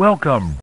Welcome.